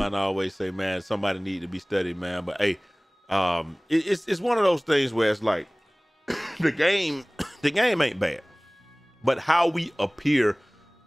mine always say, man, somebody need to be studied, man. But hey, um, it, it's it's one of those things where it's like the game, the game ain't bad, but how we appear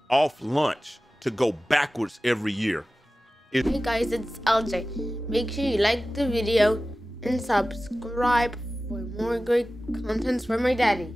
off lunch to go backwards every year. Hey guys, it's LJ. Make sure you like the video and subscribe for more great contents from my daddy.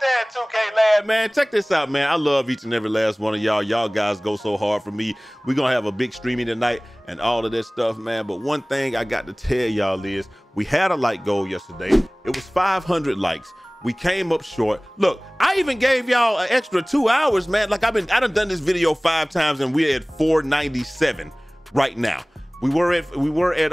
There, 2K Lad, man. Check this out, man. I love each and every last one of y'all. Y'all guys go so hard for me. We're gonna have a big streaming tonight and all of this stuff, man. But one thing I got to tell y'all is we had a like goal yesterday. It was 500 likes. We came up short. Look, I even gave y'all an extra two hours, man. Like I've been, I done done this video five times and we're at 497 right now. We were at we were at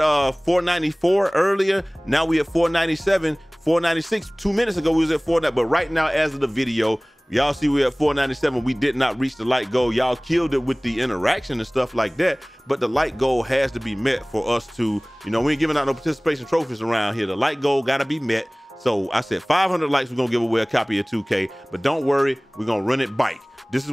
uh 494 earlier. Now we at 497, 496. Two minutes ago we was at 4. But right now, as of the video, y'all see we at 497. We did not reach the light goal. Y'all killed it with the interaction and stuff like that. But the light goal has to be met for us to, you know, we ain't giving out no participation trophies around here. The light goal got to be met. So I said 500 likes, we're gonna give away a copy of 2K. But don't worry, we're gonna run it bike. This is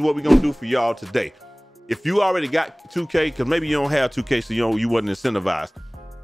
what we're gonna do for y'all today. If you already got 2K, because maybe you don't have 2K, so you know you wasn't incentivized.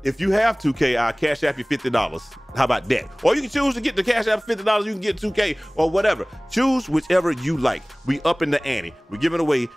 If you have 2K, I'll cash app you $50. How about that? Or you can choose to get the cash app $50, you can get 2K or whatever. Choose whichever you like. We up in the ante. We're giving away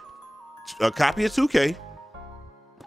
a copy of 2K.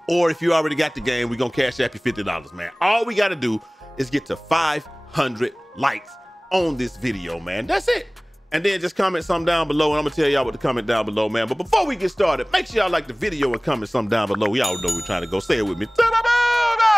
Or if you already got the game, we're gonna cash app you $50, man. All we gotta do is get to 500 likes on this video, man. That's it and then just comment some down below and I'm gonna tell y'all what to comment down below, man. But before we get started, make sure y'all like the video and comment some down below. Y'all know we're trying to go. Say it with me.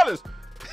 Dollars.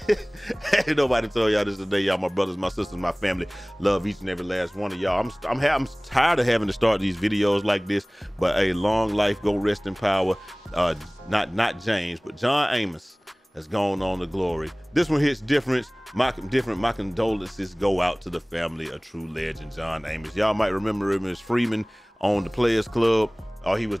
Ain't nobody tell y'all this today, y'all. My brothers, my sisters, my family. Love each and every last one of y'all. I'm I'm, I'm tired of having to start these videos like this, but a long life, go rest in power. Uh, not not James, but John Amos has gone on to glory. This one hits different. My different. My condolences go out to the family of true legend John Amos. Y'all might remember him as Freeman on the Players Club. Oh, he was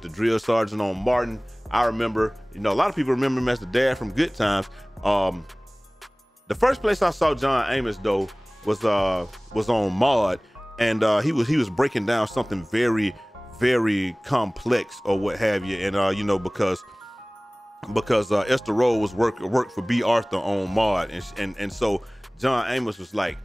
the drill sergeant on Martin. I remember. You know, a lot of people remember him as the dad from Good Times. Um, the first place I saw John Amos though was uh was on Maude, and uh, he was he was breaking down something very very complex or what have you, and uh, you know because because uh, Esther Rolle was work worked for Bea Arthur on Maude, and and and so John Amos was like,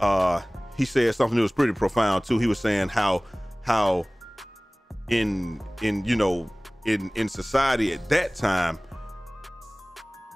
uh, he said something that was pretty profound too. He was saying how how in in you know in in society at that time,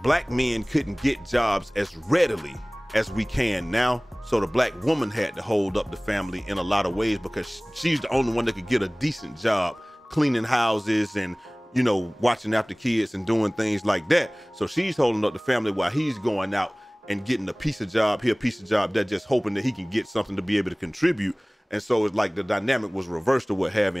black men couldn't get jobs as readily as we can now. So the black woman had to hold up the family in a lot of ways because she's the only one that could get a decent job cleaning houses and you know, watching after kids and doing things like that. So she's holding up the family while he's going out and getting a piece of job here, a piece of job that just hoping that he can get something to be able to contribute. And so it's like the dynamic was reversed to what have you.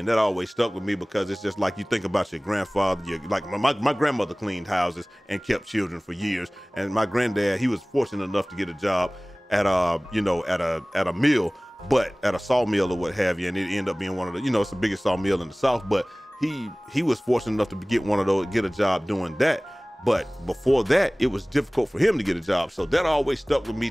And that always stuck with me because it's just like you think about your grandfather, your, like my, my grandmother cleaned houses and kept children for years. And my granddad, he was fortunate enough to get a job at a, you know, at a, at a mill, but at a sawmill or what have you. And it ended up being one of the, you know, it's the biggest sawmill in the South, but he he was fortunate enough to get one of those, get a job doing that. But before that, it was difficult for him to get a job. So that always stuck with me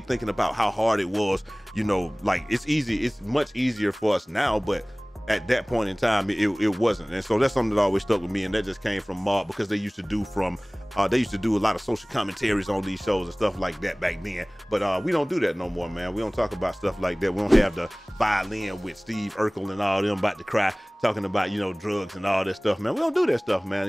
thinking about how hard it was. You know, like it's easy, it's much easier for us now, but at that point in time, it, it wasn't. And so that's something that always stuck with me. And that just came from Maude because they used to do from, uh, they used to do a lot of social commentaries on these shows and stuff like that back then. But uh, we don't do that no more, man. We don't talk about stuff like that. We don't have the violin with Steve Urkel and all them about to cry talking about, you know, drugs and all that stuff, man. We don't do that stuff, man,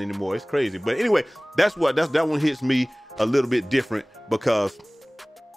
anymore. It's crazy. But anyway, that's what, that's that one hits me a little bit different because,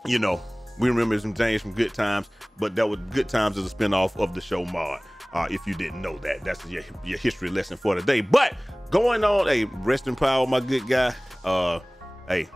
you know, we remember some James from Good Times, but that was Good Times as a spinoff of the show Maude. Uh, if you didn't know that, that's your, your history lesson for today. But going on, hey, rest in power, my good guy. Uh, hey,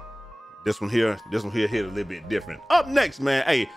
this one here, this one here hit a little bit different. Up next, man, hey,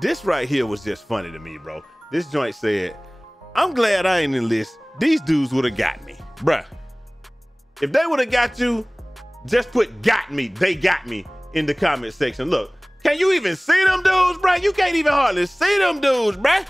this right here was just funny to me, bro. This joint said, I'm glad I ain't in this. These dudes would have got me, bruh. If they would have got you, just put got me, they got me in the comment section. Look, can you even see them dudes, bruh? You can't even hardly see them dudes, bruh.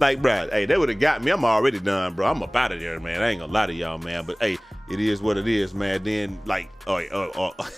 Like, bro, hey, they would have got me. I'm already done, bro. I'm up out of there, man. I ain't gonna lie to y'all, man. But hey, it is what it is, man. Then, like, oh, uh, uh,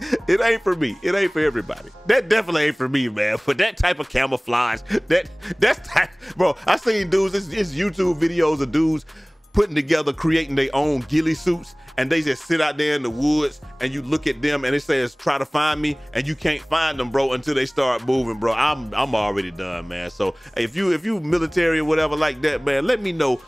it ain't for me. It ain't for everybody. That definitely ain't for me, man. For that type of camouflage, that that's bro. I seen dudes. It's, it's YouTube videos of dudes putting together, creating their own ghillie suits and they just sit out there in the woods and you look at them and it says try to find me and you can't find them, bro, until they start moving, bro. I'm I'm already done, man. So if you if you military or whatever like that, man, let me know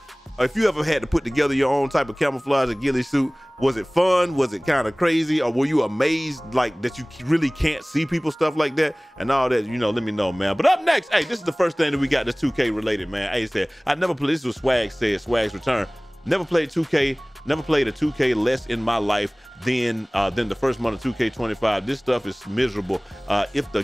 if you ever had to put together your own type of camouflage or ghillie suit, was it fun? Was it kind of crazy? Or were you amazed like that you really can't see people stuff like that and all that? You know, let me know, man. But up next, hey, this is the first thing that we got that's 2K related, man. Hey, said, I never played, this was Swag said, Swag's return. Never played 2K, never played a 2K less in my life than, uh, than the first month of 2K25. This stuff is miserable. Uh, if the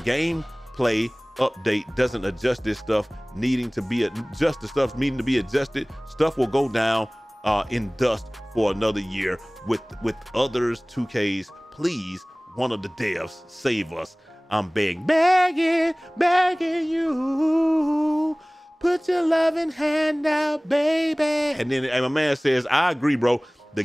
gameplay update doesn't adjust this stuff needing to be adjust the stuff needing to be adjusted stuff will go down uh, in dust for another year with with others 2ks please one of the devs save us i'm begging begging begging you put your loving hand out baby and then and my man says i agree bro the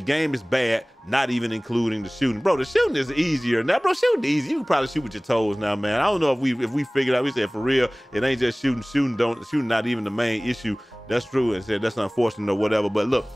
game is bad, not even including the shooting. Bro, the shooting is easier. Now, bro, shooting easy. You can probably shoot with your toes now, man. I don't know if we if we figured out, we said for real, it ain't just shooting, shooting don't shooting not even the main issue. That's true. And said that's unfortunate or whatever. But look,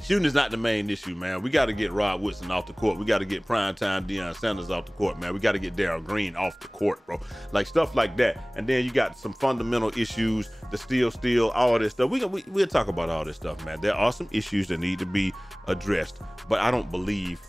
Shooting is not the main issue, man. We got to get Rod Woodson off the court. We got to get prime time Deion Sanders off the court, man. We got to get Darrell Green off the court, bro. Like stuff like that. And then you got some fundamental issues, the steal, steal, all this stuff. We, we we'll talk about all this stuff, man. There are some issues that need to be addressed, but I don't believe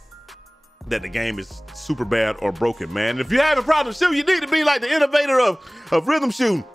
that the game is super bad or broken, man. And if you have a problem shooting, you need to be like the innovator of, of rhythm shooting.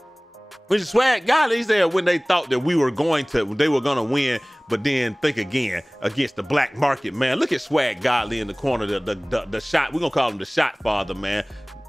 Which is swag Godly said when they thought that we were going to, they were going to win, but then think again against the black market, man. Look at Swag Godly in the corner, the, the, the, the shot. We're going to call him the shot father, man.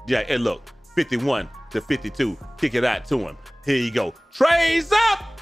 Yeah, and look, 51 to 52. Kick it out to him. Here you go. Trays up.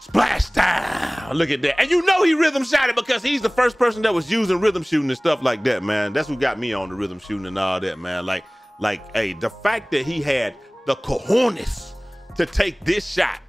Splash time. Look at that. And you know he rhythm shot it because he's the first person that was using rhythm shooting and stuff like that, man. That's what got me on the rhythm shooting and all that, man. Like, like, hey, the fact that he had the cojones to take this shot.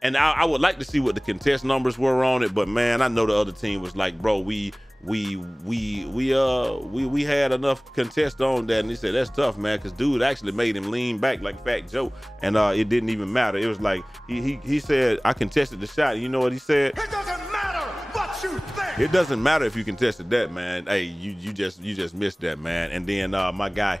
And I, I, would like to see what the contest numbers were on it, but man, I know the other team was like, bro, we we we we uh we we had enough contest on that, and he said that's tough, man, because dude actually made him lean back like Fat Joe, and uh it didn't even matter. It was like he he he said I contested the shot. And you know what he said? It doesn't matter what you think. It doesn't matter if you contested that, man. Hey, you you just you just missed that, man. And then uh my guy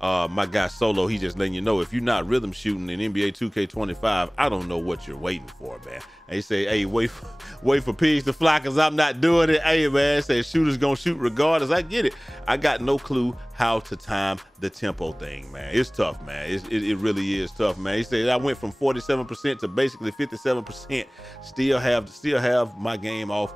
uh, my guy Solo, he just letting you know if you're not rhythm shooting in NBA 2K25, I don't know what you're waiting for, man. He say, hey, wait for, wait for pigs to fly because I'm not doing it. Hey, man, say shooters gonna shoot regardless. I get it. I got no clue how to time the tempo thing, man. It's tough, man. It's, it, it really is tough, man. He said I went from 47% to basically 57%. Still have still have my game off,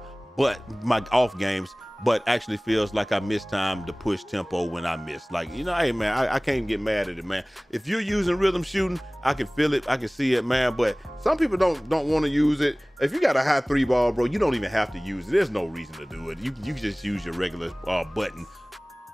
but my off games but actually feels like I missed time to push tempo when I miss. Like, you know, hey man, I, I, can't get mad at it, man. If you're using rhythm shooting, I can feel it, I can see it, man. But some people don't don't want to use it. If you got a high three ball, bro, you don't even have to use it. There's no reason to do it. You you just use your regular uh, button.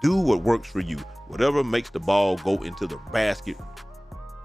Do what works for you. Whatever makes the ball go into the basket,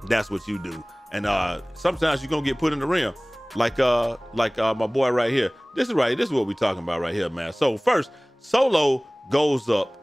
that's what you do. And uh sometimes you're gonna get put in the rim. Like uh like uh my boy right here. This is right, this is what we're talking about right here, man. So first Solo goes up,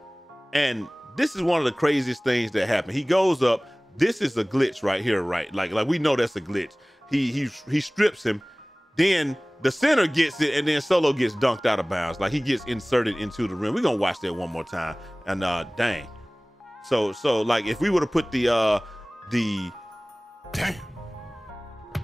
and this is one of the craziest things that happened. He goes up. This is a glitch right here, right? Like, like we know that's a glitch. He he he strips him, then the center gets it, and then Solo gets dunked out of bounds. Like he gets inserted into the rim. We're gonna watch that one more time. And uh dang. So so like if we were to put the uh the damn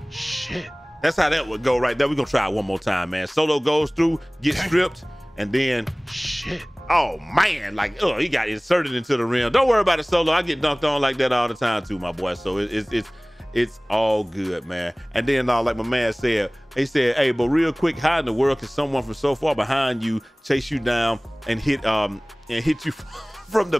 shit. That's how that would go right there. We're gonna try it one more time, man. Solo goes through, gets damn. stripped, and then shit. Oh man, like oh, he got inserted into the rim. Don't worry about it, solo. I get dunked on like that all the time too, my boy. So it, it's it's it's all good, man. And then uh, like my man said, he said, hey, but real quick, how in the world can someone from so far behind you chase you down and hit um and hit you from the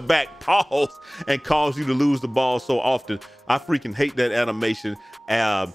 back pause and cause you to lose the ball so often? I freaking hate that animation. Um,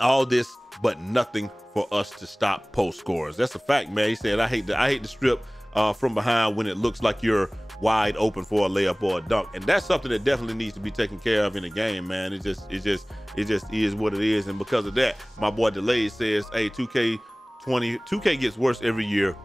all this, but nothing for us to stop post scores. That's a fact, man. He said, I hate the I hate the strip uh, from behind when it looks like you're wide open for a layup or a dunk. And that's something that definitely needs to be taken care of in the game, man. It just it just it just is what it is. And because of that, my boy Delay says, hey, 2K 20 2K gets worse every year.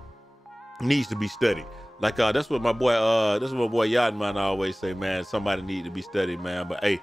Needs to be studied. Like uh that's what my boy uh that's what my boy Yadman always say, man. Somebody need to be studied, man. But hey,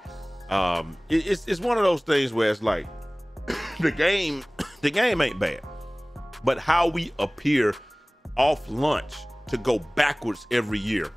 um it, it's it's one of those things where it's like the game, the game ain't bad, but how we appear off lunch to go backwards every year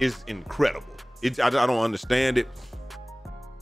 is incredible. It, I, I don't understand it.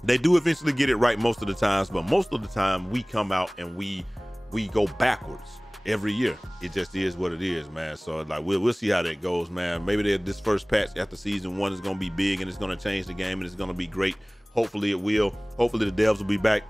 They do eventually get it right most of the times, but most of the time we come out and we we go backwards every year. It just is what it is, man. So like we'll we'll see how that goes, man. Maybe this first patch after season one is gonna be big and it's gonna change the game and it's gonna be great. Hopefully it will. Hopefully the devs will be back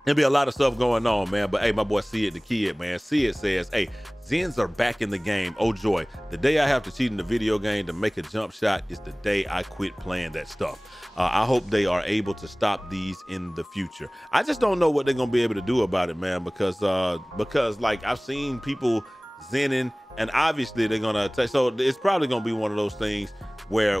There'll be a lot of stuff going on, man. But hey, my boy See It the Kid, man. See It says, hey, Zens are back in the game. Oh joy. The day I have to cheat in the video game to make a jump shot is the day I quit playing that stuff. Uh, I hope they are able to stop these in the future. I just don't know what they're gonna be able to do about it, man, because uh because like I've seen people zenning and obviously they're gonna take so it's probably gonna be one of those things where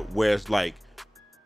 where it's like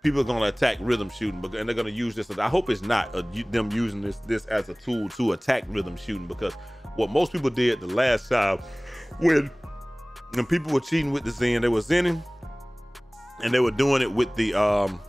people are going to attack rhythm shooting but and they're going to use this i hope it's not uh, them using this this as a tool to attack rhythm shooting because what most people did the last time when when people were cheating with the zen they were zenning and they were doing it with the um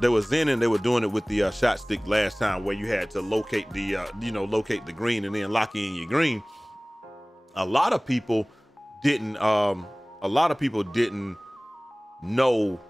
they were zenning they were doing it with the uh, shot stick last time where you had to locate the uh, you know locate the green and then lock in your green. A lot of people didn't um a lot of people didn't know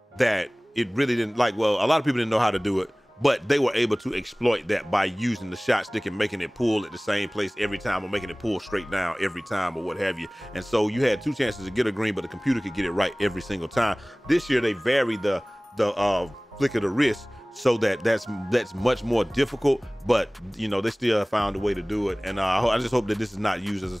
that it really didn't like well a lot of people didn't know how to do it but they were able to exploit that by using the shot stick and making it pull at the same place every time or making it pull straight down every time or what have you. And so you had two chances to get a green but the computer could get it right every single time. This year they varied the the uh flick of the wrist so that that's that's much more difficult but you know they still found a way to do it. And uh, i just hope that this is not used as a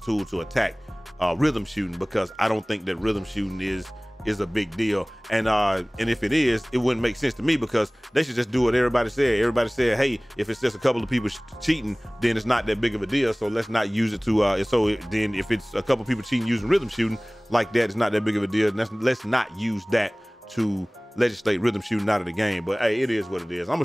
tool to attack uh, rhythm shooting because i don't think that rhythm shooting is is a big deal. And uh, and if it is, it wouldn't make sense to me because they should just do what everybody said. Everybody said, hey, if it's just a couple of people cheating, then it's not that big of a deal. So let's not use it to. Uh, so it, then if it's a couple of people cheating using rhythm shooting like that, it's not that big of a deal. Let's, let's not use that to legislate rhythm shooting out of the game. But hey, it is what it is. I'm gonna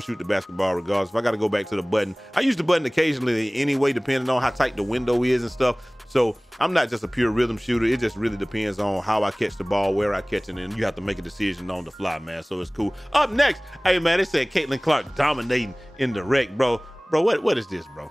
shoot the basketball regardless. If I gotta go back to the button, I use the button occasionally anyway, depending on how tight the window is and stuff. So I'm not just a pure rhythm shooter. It just really depends on how I catch the ball, where I catch it, and you have to make a decision on the fly, man. So it's cool. Up next, hey man, they said Caitlin Clark dominating in the rec, bro. Bro, what what is this, bro?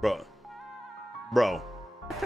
Bro, bro,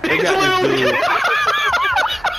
they got this dude.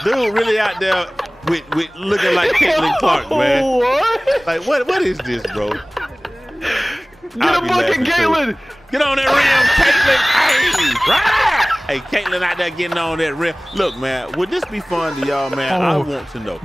Dude really out there with, with looking like Caitlin Clark, man. What? Like what what is this, bro? Get I'll a bucket, Caitlin. Get on that rim, Caitlin. Hey, right. Hey, Caitlin out there getting on that rim. Look, man, would this be fun to y'all, man? Oh, I want to know.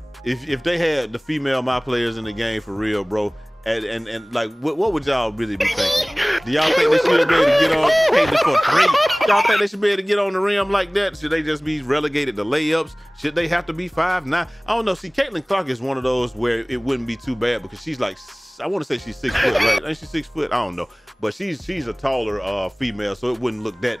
If if they had the female my players in the game for real, bro, and and, and like what, what would y'all really be thinking? Do y'all think they should be able to get on Caitlin for three? Y'all think they should be able to get on the rim like that? Should they just be relegated to layups? Should they have to be five nine? I don't know. See, Caitlin Clark is one of those where it wouldn't be too bad because she's like I want to say she's six foot, right? Ain't she six foot? I don't know, but she's she's a taller uh, female, so it wouldn't look that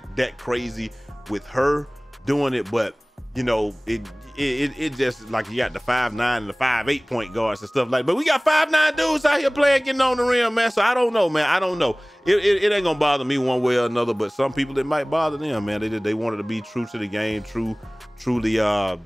that crazy with her doing it. But you know, it it, it just like you got the five nine and the five eight point guards and stuff like. But we got five nine dudes out here playing, getting on the rim, man. So I don't know, man. I don't know. It, it, it ain't gonna bother me one way or another. But some people it might bother them, man. They they wanted to be true to the game, true, truly uh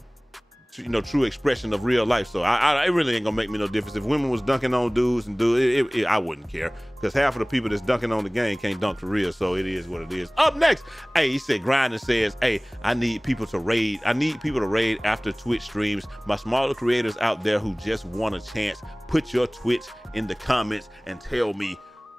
you know true expression of real life. So I, I, it really ain't gonna make me no difference if women was dunking on dudes and dudes. It, it, I wouldn't care because half of the people that's dunking on the game can't dunk for real. So it is what it is. Up next, hey, he said grinding says, hey, I need people to raid. I need people to raid after Twitch streams. My smaller creators out there who just want a chance, put your Twitch in the comments and tell me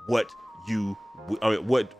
what you I mean, what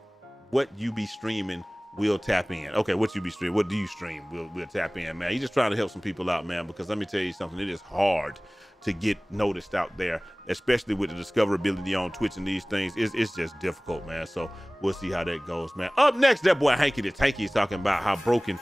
what you be streaming we'll tap in. Okay, what you be streaming? What do you stream? We'll we'll tap in, man. He's just trying to help some people out, man. Because let me tell you something, it is hard to get noticed out there, especially with the discoverability on Twitch and these things. It's, it's just difficult, man. So we'll see how that goes, man. Up next, that boy Hanky the Tanky is talking about how broken.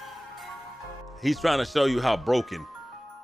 He's trying to show you how broken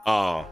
uh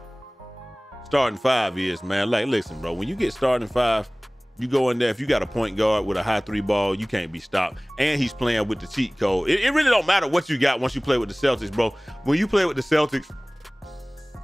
starting five is, man. Like, listen, bro, when you get starting five, you go in there, if you got a point guard with a high three ball, you can't be stopped. And he's playing with the cheat code. It, it, really don't matter what you got once you play with the Celtics, bro. When you play with the Celtics,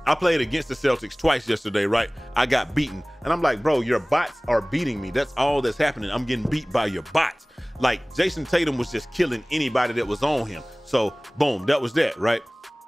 I played against the Celtics twice yesterday, right? I got beaten. And I'm like, bro, your bots are beating me. That's all that's happening. I'm getting beat by your bots. Like Jayson Tatum was just killing anybody that was on him. So boom, that was that, right?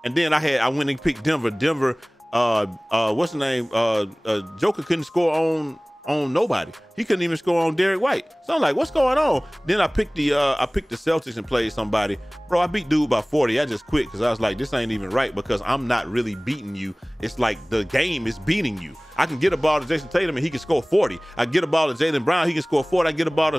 And then I had I went and picked Denver. Denver, uh uh, what's the name? Uh, uh Joker couldn't score on on nobody. He couldn't even score on Derrick White. So I'm like, what's going on? Then I picked the uh, I picked the Celtics and played somebody. Bro, I beat dude by 40. I just quit because I was like, this ain't even right because I'm not really beating you. It's like the game is beating you. I can get a ball to Jayson Tatum and he can score 40. I get a ball to Jaylen Brown, he can score 40. I get a ball to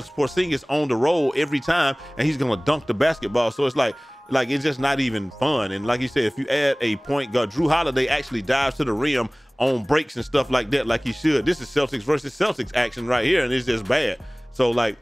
Porzingis on the roll every time, and he's gonna dunk the basketball. So it's like like it's just not even fun. And like you said, if you add a point guard, Jrue Holiday actually dives to the rim on breaks and stuff like that, like he should. This is Celtics versus Celtics action right here, and it's just bad. So like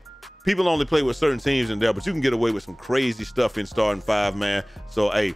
people only play with certain teams in there, but you can get away with some crazy stuff in starting five, man. So hey,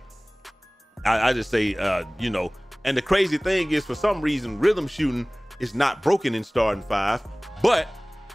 I, I just say uh, you know, and the crazy thing is for some reason rhythm shooting is not broken in starting five, but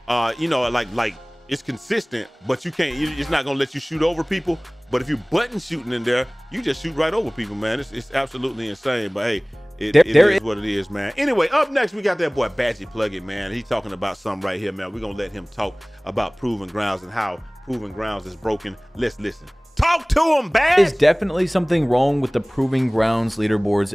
uh, you know, like like it's consistent, but you can't. It's not gonna let you shoot over people. But if you button shooting in there, you just shoot right over people, man. It's, it's absolutely insane. But hey, it, there, it there is, is what it is, man. Anyway, up next, we got that boy Badgie Plugging, man. He's talking about something right here, man. We're going to let him talk about Proving Grounds and how Proving Grounds is broken. Let's listen. Talk to him, Badge! There's definitely something wrong with the Proving Grounds leaderboards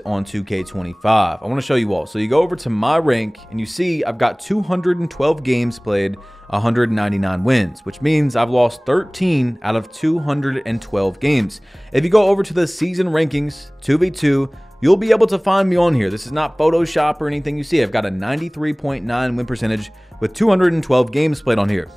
on 2K25. I want to show you all. So you go over to my rank, and you see I've got 212 games played, 199 wins, which means I've lost 13 out of 212 games. If you go over to the season rankings, 2v2, you'll be able to find me on here. This is not Photoshop or anything you see. I've got a 93.9 win percentage with 212 games played on here.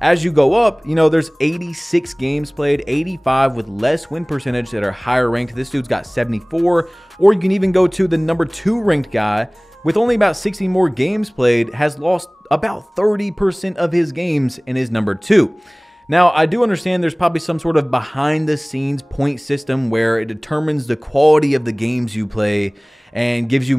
As you go up, you know, there's 86 games played, 85 with less win percentage that are higher ranked. This dude's got 74. Or you can even go to the number two ranked guy with only about 60 more games played, has lost about 30% of his games and is number two. Now, I do understand there's probably some sort of behind the scenes point system where it determines the quality of the games you play and gives you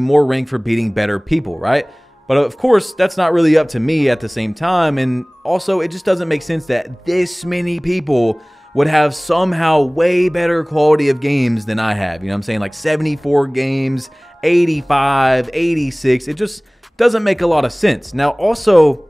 more rank for beating better people, right? But of course, that's not really up to me at the same time. And also, it just doesn't make sense that this many people would have somehow way better quality of games than I have. You know what I'm saying? Like 74 games, 85, 86. It just doesn't make a lot of sense. Now, also,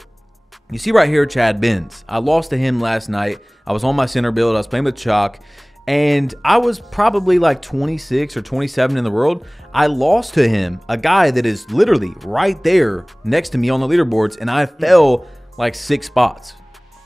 you see right here, Chad Benz. I lost to him last night. I was on my center build. I was playing with Chalk. And I was probably like 26 or 27 in the world. I lost to him, a guy that is literally right there next to me on the leaderboards, and I fell like six spots.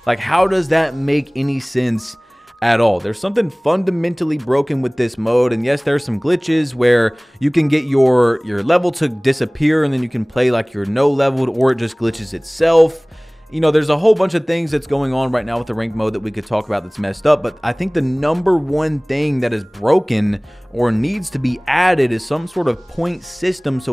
Like, how does that make any sense at all. There's something fundamentally broken with this mode. And yes, there's some glitches where you can get your, your level to disappear and then you can play like you're no leveled or it just glitches itself you know, there's a whole bunch of things that's going on right now with the ranked mode that we could talk about that's messed up. But I think the number one thing that is broken or needs to be added is some sort of point system so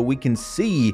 we can see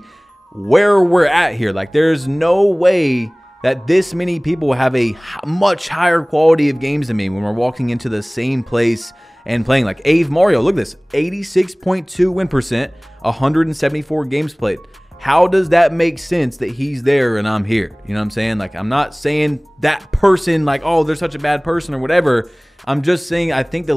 where we're at here. Like, there's no way that this many people have a much higher quality of games than me when we're walking into the same place and playing. Like Ave Mario, look at this 86.2 win percent, 174 games played how does that make sense that he's there and I'm here? You know what I'm saying? Like, I'm not saying that person, like, oh, they're such a bad person or whatever. I'm just saying I think the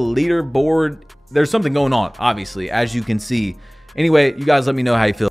leaderboard, there's something going on, obviously, as you can see. Anyway, you guys let me know how you feel.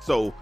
So,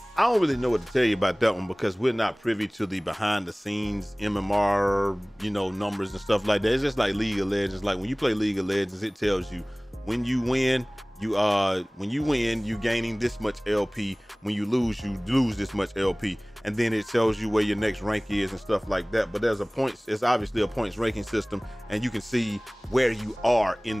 I don't really know what to tell you about that one because we're not privy to the behind the scenes MMR, you know, numbers and stuff like that. It's just like League of Legends. Like when you play League of Legends, it tells you when you win, you uh when you win you gaining this much lp when you lose you lose this much lp and then it tells you where your next rank is and stuff like that. But there's a points it's obviously a points ranking system and you can see where you are in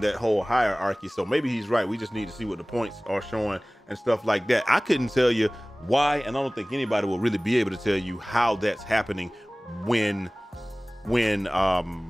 that whole hierarchy. So maybe he's right. We just need to see what the points are showing and stuff like that. I couldn't tell you why and i don't think anybody will really be able to tell you how that's happening when when um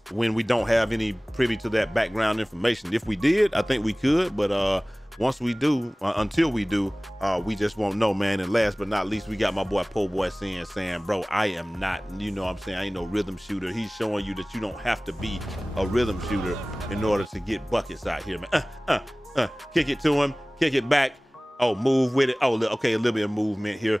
when we don't have any privy to that background information. If we did, I think we could, but uh, once we do, uh, until we do, uh, we just won't know, man. And last but not least, we got my boy Po Boy saying, saying, bro, I am not, you know what I'm saying, I ain't no rhythm shooter. He's showing you that you don't have to be a rhythm shooter in order to get buckets out here, man. Uh, uh, uh. Kick it to him, kick it back. Oh, move with it. Oh, okay, a little bit of movement here.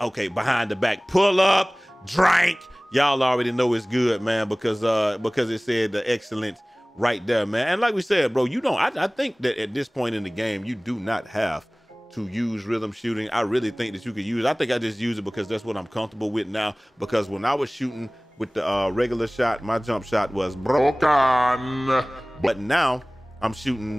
Okay, behind the back, pull up, drink y'all already know it's good, man, because uh because it said the excellence right there, man. And like we said, bro, you don't. I, I think that at this point in the game, you do not have to use rhythm shooting. I really think that you could use. I think I just use it because that's what I'm comfortable with now. Because when I was shooting with the uh, regular shot, my jump shot was broken. But now I'm shooting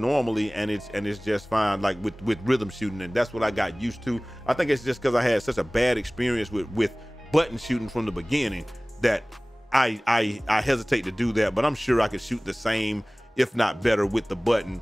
normally and it's and it's just fine like with with rhythm shooting and that's what I got used to. I think it's just because I had such a bad experience with with button shooting from the beginning that I I I hesitate to do that, but I'm sure I could shoot the same, if not better, with the button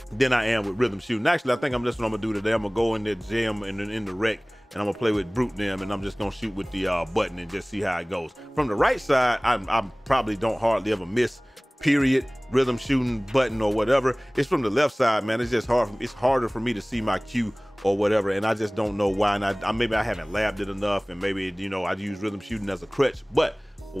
than I am with rhythm shooting. Actually, I think I'm just what I'm gonna do today. I'm gonna go in the gym and then in the rec and I'm gonna play with brute them and I'm just gonna shoot with the uh, button and just see how it goes. From the right side, I, I probably don't hardly ever miss period rhythm shooting button or whatever it's from the left side man it's just hard it's harder for me to see my cue or whatever and i just don't know why and I, I maybe i haven't labbed it enough and maybe you know i use rhythm shooting as a crutch but for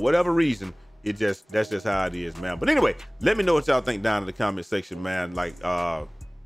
whatever reason it just that's just how it is man but anyway let me know what y'all think down in the comment section man like uh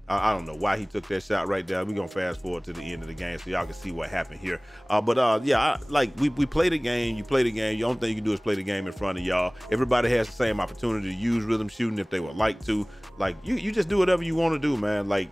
I, I don't know why he took that shot right there. We're gonna fast forward to the end of the game so y'all can see what happened here. Uh, but uh, yeah, I, like we, we play the game, you play the game. The only thing you can do is play the game in front of y'all. Everybody has the same opportunity to use rhythm shooting if they would like to. Like you, you just do whatever you want to do, man. Like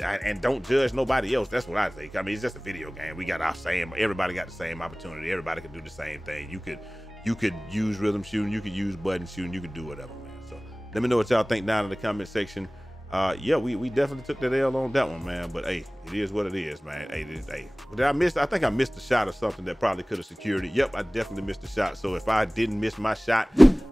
and don't judge nobody else. That's what I think. I mean, it's just a video game. We got our same. Everybody got the same opportunity. Everybody can do the same thing. You could, you could use rhythm shooting. You could use button shooting. You could do whatever, man. So let me know what y'all think down in the comment section uh, yeah, we, we definitely took that L on that one, man. But hey, it is what it is, man. Hey, did, hey, did I miss? I think I missed a shot or something that probably could have secured it. Yep, I definitely missed a shot. So if I didn't miss my shot,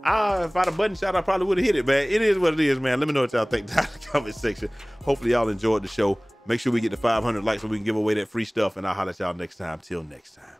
uh, if I had a button shot, I probably would have hit it, man. It is what it is, man. Let me know what y'all think down in the comment section. Hopefully y'all enjoyed the show. Make sure we get to 500 likes so we can give away that free stuff. And I'll holler at y'all next time. Till next time.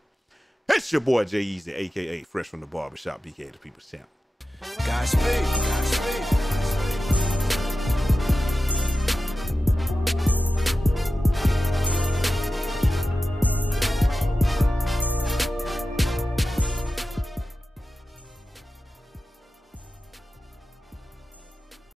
It's your boy Jai Eazy, aka Fresh from the Barbershop, BK the People's Champ. Godspeed. Godspeed.